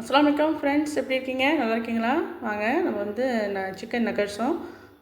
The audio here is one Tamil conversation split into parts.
அஸ்லாம் வலைக்கம் ஃப்ரெண்ட்ஸ் எப்படி இருக்கீங்க? நல்லா இருக்கீங்களா? வாங்க நம்ம வந்து நான் சிக்கன் நக்கட்ஸும்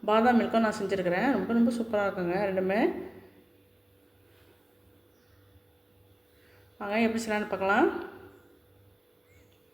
பாதாம் மில்க்கும் நான் செஞ்சுருக்கிறேன். ரொம்ப ரொம்ப சூப்பராக இருக்குங்க ரெண்டுமே. வாங்க எப்படி செய்யலான்னு பார்க்கலாம்.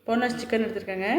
போனஸ் சிக்கன் எடுத்துருக்கேங்க.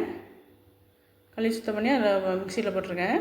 களி சுத்தம் பண்ணி அதில் மிக்சியில் போட்டிருக்கேன்.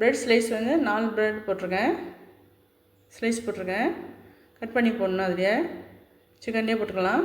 ப்ரெட் ஸ்லைஸ் வந்து நாலு ப்ரெட் போட்டிருக்கேன். ஸ்லைஸ் போட்டிருக்கேன். கட் பண்ணி போடணும் அதுலேயே. சிக்கன்லேயே போட்டுக்கலாம்.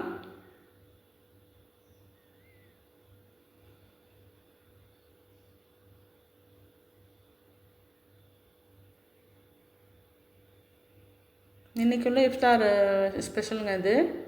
இன்றைக்கி உள்ள இஃப்தார் ஸ்பெஷலுங்க இது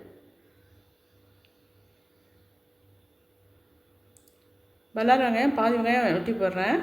பல்லாரி வெங்காயம் பாதி வெங்காயம் வெட்டி போடுறேன்.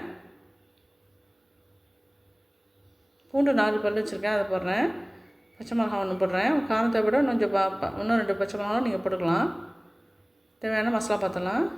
பூண்டு நாலு பல் வச்சுருக்கேன் அதை போடுறேன். பச்சை மிளகா ஒன்று போடுறேன். காரத்தை விட கொஞ்சம் பா பா- இன்னும் ரெண்டு பச்சை மிளகாவும் நீங்கள் போட்டுக்கலாம். தேவையான மசாலா பார்த்தலாம்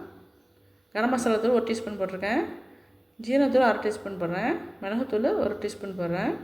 கரம் மசாலா தூள் ஒரு டீஸ்பூன் போட்டிருக்கேன். ஜீரகத்தூள் அரை டீஸ்பூன் போடுறேன். மிளகுத்தூள் ஒரு டீஸ்பூன் போடுறேன்.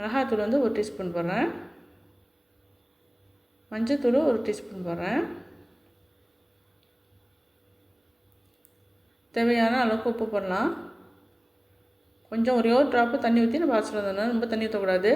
மிளகாத்தூள் வந்து ஒரு டீஸ்பூன் போடுறேன். மஞ்சத்தூள் ஒரு டீஸ்பூன் போடுறேன். தேவையான அளவுக்கு உப்பு போடலாம். கொஞ்சம் ஒரே ஒரு ட்ராப்பு தண்ணி ஊற்றி நம்ம அரைச்சிட்டு வந்துடணும் ரொம்ப தண்ணி ஊற்றக்கூடாது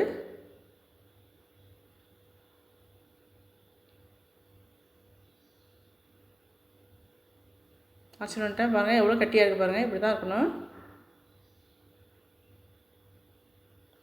அரைச்சிட்டு வந்துட்டேன் பாருங்கள் எவ்வளோ கட்டியாக இருக்குது பாருங்கள் இப்படி தான் இருக்கணும்.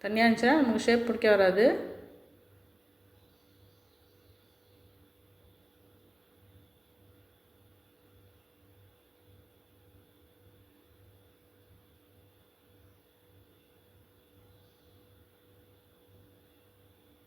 தண்ணியாக இருந்துச்சுன்னா நமக்கு ஷேப் பிடிக்க வராது.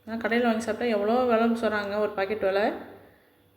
ஆனால் கடையில் வாங்கி சாப்பிட்டா எவ்வளோ விலைன்னு சொல்கிறாங்க ஒரு பாக்கெட் விலை.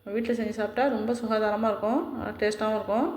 வீட்டில் செஞ்சு சாப்பிட்டா ரொம்ப சுகாதாரமாக இருக்கும் நல்லா டேஸ்ட்டாகவும் இருக்கும்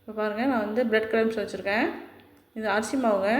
இப்போ பாருங்கள் நான் வந்து பிரெட் கிரம்ஸ் வச்சுருக்கேன். இது அரிசி மாவுங்க.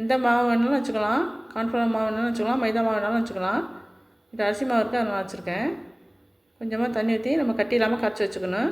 எந்த மாவு வேணாலும் வச்சுக்கலாம். கார்ன்ஃப்ளவர் மாவு வேணாலும் வச்சுக்கலாம். மைதா மாவு வேணாலும் வச்சுக்கலாம். இது அரிசி மாவு இருக்குது அதை நான் வச்சுருக்கேன். கொஞ்சமாக தண்ணி ஊற்றி நம்ம கட்டி இல்லாமல் கரைச்சி வச்சுக்கணும்.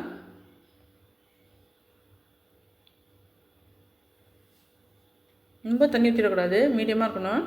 ரொம்ப தண்ணி ஊற்றிடக்கூடாது மீடியமாக இருக்கணும்.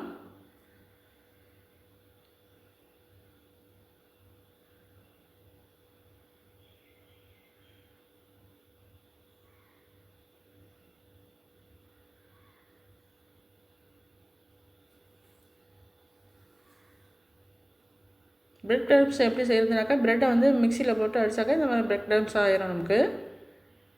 பிரெட் கிரம்ஸ் எப்படி செய்கிறதுனாக்கா ப்ரெட்டை வந்து மிக்சியில் போட்டு அடித்தாக்கா இந்த மாதிரி பிரெட் கிரம்ஸ் ஆயிரும் நமக்கு.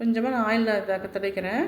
கொஞ்சமாக நான் ஆயிலில் தக்க தடைக்கிறேன்.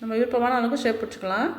நம்ம விருப்பமான அளவுக்கு ஷேப் பிடிச்சிக்கலாம்.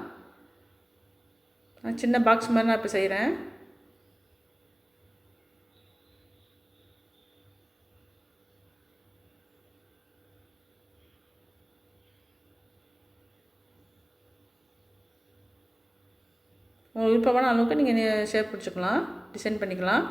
நான் சின்ன பாக்ஸ் மாதிரி நான் இப்போ செய்கிறேன் விருப்பமான அளவுக்கு நீங்கள் ஷேப் பிடிச்சிக்கலாம் டிசைன் பண்ணிக்கலாம்.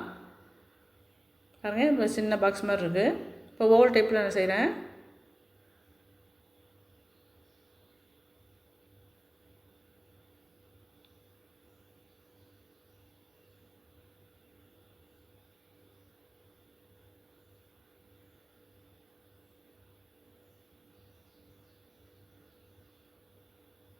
பாருங்கள் இப்போ சின்ன பாக்ஸ் மாதிரி இருக்குது இப்போ ஓவல் டைப்பில் நான் செய்கிறேன்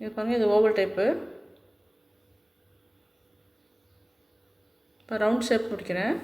இது பாருங்கள் இது ஓவல் டைப்பு இப்போ ரவுண்ட் ஷேப் பிடிக்கிறேன்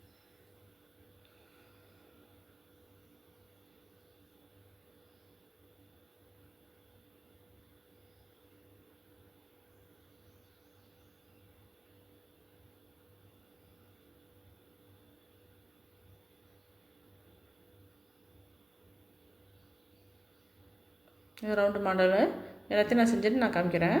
இது ரவுண்டு மாடலு. எல்லாத்தையும் நான் செஞ்சுட்டு நான் காமிக்கிறேன்.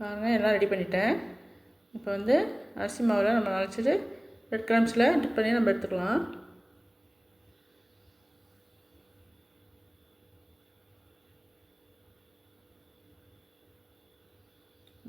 பாருங்கள் எல்லாம் ரெடி பண்ணிட்டேன். இப்போ வந்து அரிசி மாவில் நம்ம அரைச்சிட்டு ரெட் கிராம்ஸில் டிப் பண்ணி நம்ம எடுத்துக்கலாம்.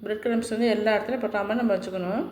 பிரெட் கிரம்ஸ் வந்து எல்லா இடத்துலையும் பட்டாமல் நம்ம வச்சுக்கணும்.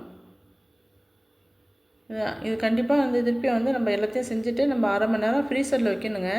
இது கண்டிப்பாக வந்து திருப்பி வந்து நம்ம எல்லாத்தையும் செஞ்சுட்டு நம்ம அரை மணி நேரம் ஃப்ரீசரில் வைக்கணுங்க.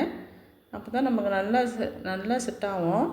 அப்போ தான் நமக்கு நல்லா நல்லா செட் ஆகும்.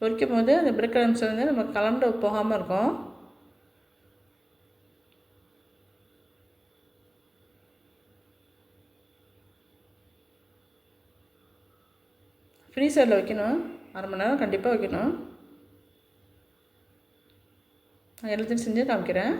பொரிக்கும் போது அந்த பிரெட் கிரம்ஸ் வந்து நம்ம கலண்டு போகாமல் இருக்கும். ஃப்ரீசரில் வைக்கணும். அரை மணி நேரம் கண்டிப்பாக வைக்கணும். நான் எல்லாத்தையும் செஞ்சு காமிக்கிறேன்.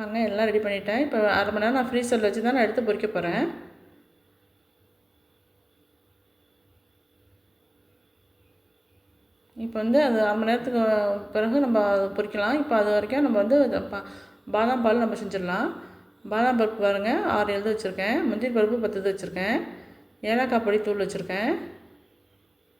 பாருங்க எல்லாம் ரெடி பண்ணிட்டேன். இப்போ அரை மணி நேரம் நான் ஃப்ரீசரில் வச்சு தான் நான் எடுத்து பொறிக்க போகிறேன் இப்போ வந்து அது அரை மணி நேரத்துக்கு பிறகு நம்ம அதை இப்போ அது வரைக்கும் நம்ம வந்து பா பாதாம் பால் நம்ம செஞ்சிடலாம். பாதாம் பருப்பு பாருங்கள் ஆறு எழுது வச்சுருக்கேன். முந்திரி பருப்பு பத்து இது வச்சுருக்கேன். ஏலக்காய் பொடி தூள் வச்சுருக்கேன்.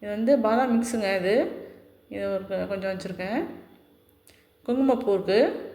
இது வந்து பாதாம் மிக்ஸுங்க இது. இது ஒரு கொஞ்சம் வச்சுருக்கேன். குங்குமப்பூ இருக்குது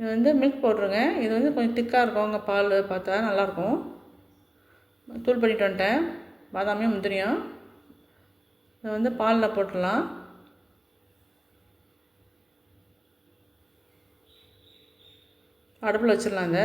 இது வந்து மில்க் போட்டுருங்க இது வந்து கொஞ்சம் திக்காக இருக்கும். உங்கள் பால் பார்த்தா நல்லாயிருக்கும். தூள் பண்ணிட்டு வந்துட்டேன். பாதாமியும் முந்திரியும். இதை வந்து பாலில் போட்டுடலாம். அடுப்பில் வச்சிடலாம் இதை.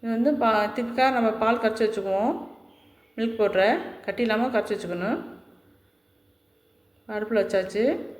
இது வந்து பா திக்காக நம்ம பால் கரைச்சி வச்சுக்குவோம். மில்க் பவுட்ரை கட்டி இல்லாமல் கரைச்சி வச்சுக்கணும். அடுப்பில் வச்சாச்சு.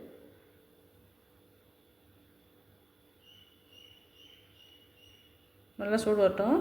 நல்லா சூடு வரட்டும்.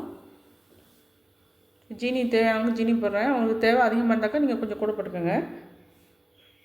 ஜீனி தேவையானவங்க ஜீனி போடுறேன். உங்களுக்கு தேவை அதிகமாக இருந்தாக்கா நீங்கள் கொஞ்சம் கூட போட்டுக்கோங்க.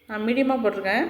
நான் மீடியமாக போட்டிருக்கேன்.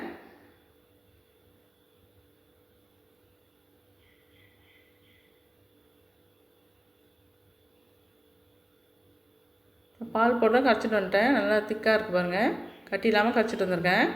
பால் போட்டு கரைச்சிட்டு வந்துட்டேன். நல்லா திக்காக இருக்குது பாருங்கள் கட்டி இல்லாமல் கரைச்சிட்டு வந்திருக்கேன்.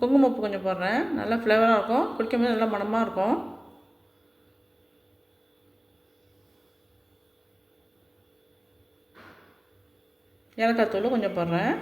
குங்குமப்பு கொஞ்சம் போடுறேன். நல்லா ஃப்ளேவராக இருக்கும். குடிக்கும்போது நல்லா மணமாக இருக்கும். ஏலக்காய் தூள் கொஞ்சம் போடுறேன்.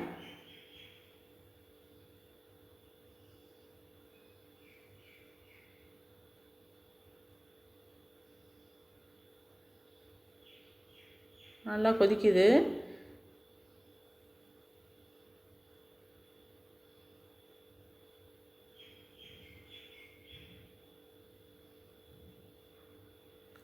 நல்லா கொதிக்குது.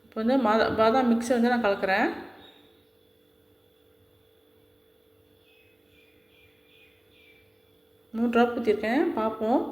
இப்போ வந்து மாதா பாதாம் மிக்ஸை வந்து நான் கலக்கிறேன். மூணு ட்ராப் ஊற்றிருக்கேன் பார்ப்போம்.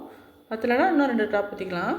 பத்தலைன்னா இன்னும் ரெண்டு ட்ராப் ஊற்றிக்கலாம்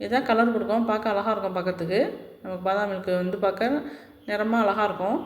இதுதான் கலர் கொடுக்கும். பார்க்க அழகாக இருக்கும் பார்க்கறதுக்கு. நமக்கு பாதாம் மில்க்கு வந்து பார்க்க நிறமாக அழகாக இருக்கும்.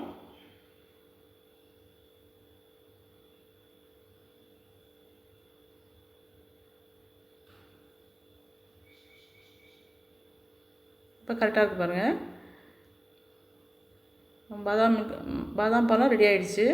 இப்போ கரெக்டாக இருக்குது பாருங்கள் பாதாம் மில்க் பாதாம் பழம் ரெடி ஆகிடுச்சு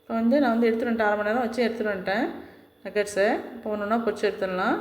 இப்போ வந்து நான் வந்து எடுத்துகிட்டு வந்துட்டேன் அரை மணி நேரம் வச்சு எடுத்துகிட்டு வந்துட்டேன். நக்கெட்ஸை இப்போ ஒன்று ஒன்றா பொரிச்சு எடுத்துடலாம்.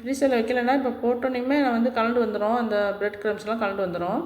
ஃப்ரீசரில் வைக்கலைன்னா இப்போ போட்டோன்னே நான் வந்து கலண்டு வந்துடும் அந்த ப்ரெட் க்ரம்ஸ்லாம் கலண்டு வந்துடும்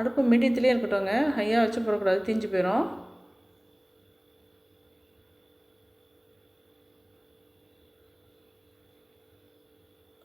அடுப்பு மீடியத்துலேயே இருக்கட்டும்ங்க. ஹையாக வச்சு போடக்கூடாது. தீஞ்சு போயிடும்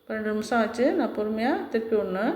ரெண்டு நிமிஷம் ஆச்சு. நான் பொறுமையாக திருப்பி ஒன்று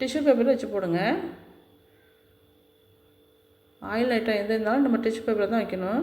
டிஷ்யூ பேப்பர் வச்சு போடுங்க. ஆயில் ஐட்டம் எது இருந்தாலும் நம்ம டிஷ்யூ பேப்பரில் தான் வைக்கணும்.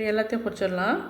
இப்போ எல்லாத்தையும் பிடிச்சிடலாம்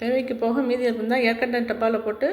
தேவைக்கு போக மீதி இருந்தால் ஏற்கனவே டப்பாவில் போட்டு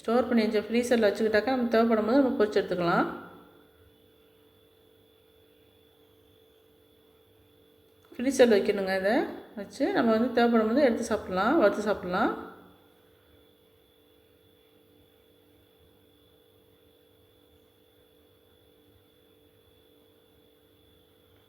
ஸ்டோர் பண்ணி வச்சு ஃப்ரீசரில் வச்சுக்கிட்டாக்கா நம்ம தேவைப்படும் போது நம்ம பொறிச்சு எடுத்துக்கலாம். ஃப்ரீசரில் வைக்கணுங்க இதை வச்சு நம்ம வந்து தேவைப்படும் போது எடுத்து சாப்பிட்லாம் வறுத்து சாப்பிட்லாம்.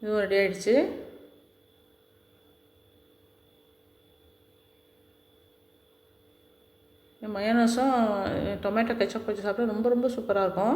இதுவும் ரெடி ஆகிடுச்சு மயோனஸும் டொமேட்டோ கெச்சப் வச்சு சாப்பிட்டா ரொம்ப ரொம்ப சூப்பராக இருக்கும்.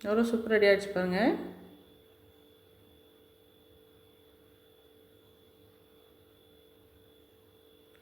எவ்வளோ சூப்பர் ரெடி ஆகிடுச்சு பாருங்கள்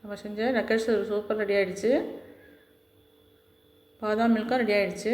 நம்ம செஞ்ச நக்கட்ஸ் சூப்பர் ரெடி ஆகிடுச்சு பாதாம் மில்க்கும் ரெடி ஆகிடுச்சு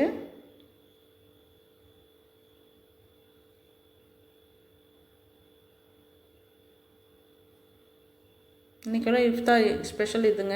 இன்றைக்கெல்லாம் இஃப்தா ஸ்பெஷல் இதுங்க.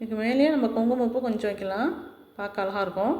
இதுக்கு மேலேயே நம்ம குங்குமப்பூ கொஞ்சம் வைக்கலாம். பார்க்க அழகாக இருக்கும்.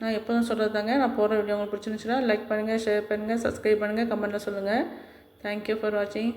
நான் எப்போதும் சொல்கிறது தாங்க. நான் போகிற வீடியோ உங்களுக்கு பிடிச்சிருந்துச்சுன்னா லைக் பண்ணுங்கள் ஷேர் பண்ணுங்கள் சப்ஸ்கிரைப் பண்ணுங்கள் கமெண்ட்டில் சொல்லுங்கள் தேங்க்யூ ஃபார் வாட்சிங்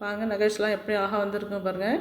வாங்க நகைஸ்லாம் எப்படி அழகாக வந்திருக்கும் பாருங்கள்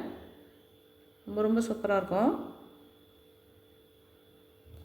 ரொம்ப ரொம்ப சூப்பராக இருக்கும்.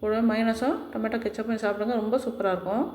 கூடவே மைனஸும் டொமேட்டோ கெச்சப்பும் சாப்பிடுங்க. ரொம்ப சூப்பராக இருக்கும்.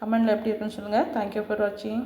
கமெண்டில் எப்படி இருக்குன்னு சொல்லுங்கள் தேங்க்யூ ஃபார் வாட்சிங்